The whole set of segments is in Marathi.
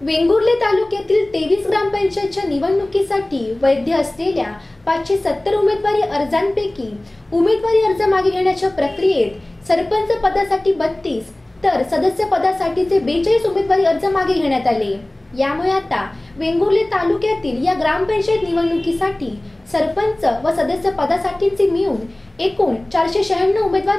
वेंगुर्ले तालुक्यातील तेवीस ग्रामपंचायतच्या निवडणुकीसाठी वैध असलेल्या पाचशे सत्तर उमेदवारी अर्जांपैकी उमेदवारी अर्ज मागे घेण्याच्या प्रक्रियेत सरपंच पदासाठी बत्तीस तर सदस्य पदासाठीचे बेचाळीस उमेदवारी अर्ज मागे घेण्यात आले. यामुळे आता वेंगुर्ले तालुक्यातील या ग्रामपंचायत निवडणुकीसाठी सरपंच व सदस्य पदासाठीचे मिळून एकूण चारशे शहाण्णव उमेदवार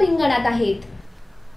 रिंगणात आहेत.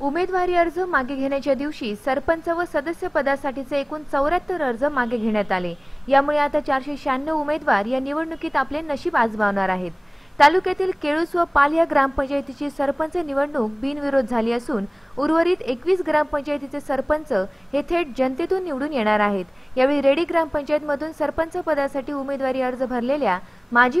उमेदवारी अर्ज मागे घेण्याच्या दिवशी सरपंच व सदस्य पदासाठीचे एकूण चौऱ्याहत्तर अर्ज मागे घेण्यात आले. यामुळे आता चारशे शहाण्णव उमेदवार या निवडणुकीत आपले नशीब आजमावणार आहेत. तालुक्यातील केळूस व पाल या ग्रामपंचायतीची सरपंच निवडणूक बिनविरोध झाली असून उर्वरित एकवीस ग्रामपंचायतीचे सरपंच हे थेट जनतेतून निवडून येणार आहेत. यावेळी रेडी ग्रामपंचायतमधून सरपंच पदासाठी उमेदवारी अर्ज भरलेल्या माजी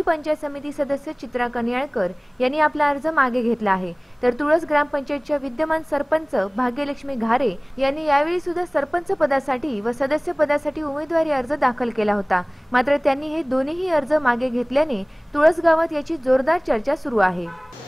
पंचायत समिती सदस्य चित्रा कन्याळकर यांनी आपला अर्ज मागे घेतला आहे. तर तुळस ग्रामपंचायतच्या विद्यमान सरपंच भाग्यलक्ष्मी घारे यांनी यावेळी सुद्धा सरपंच पदासाठी व सदस्य पदासाठी उमेदवारी अर्ज दाखल केला होता. मात्र त्यांनी हे दोन्हीही अर्ज मागे घेतल्याने तुळस गावात याची जोरदार चर्चा सुरू आहे.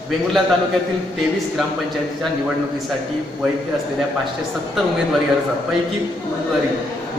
वेंगुर्ला तालुक्यातील तेवीस ग्रामपंचायतीच्या निवडणुकीसाठी वैध असलेल्या पाचशे सत्तर उमेदवारी अर्ज पैकी उमेदवारी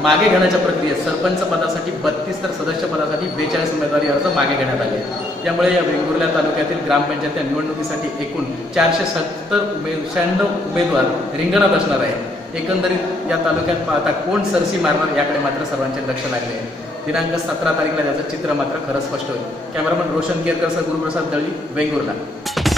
मागे घेण्याच्या प्रक्रियेत सरपंच पदासाठी बत्तीस तर सदस्य पदासाठी बेचाळीस उमेदवारी अर्ज मागे घेण्यात आले. त्यामुळे या वेंगुर्ला तालुक्यातील ग्रामपंचायत निवडणुकीसाठी एकूण चारशे सत्तर उमे शहाण्णव उमेदवार रिंगणात असणार आहे एकंदरीत या तालुक्यात पाहता कोण सरसी मारणार याकडे मात्र सर्वांचे लक्ष लागले आहे. दिनांक सतरा तारीखला त्याचं चित्र मात्र खरं स्पष्ट होईल. Cameraman Roshan Kerkar sir Guruprasad Dali Vengurla.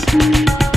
Thank you.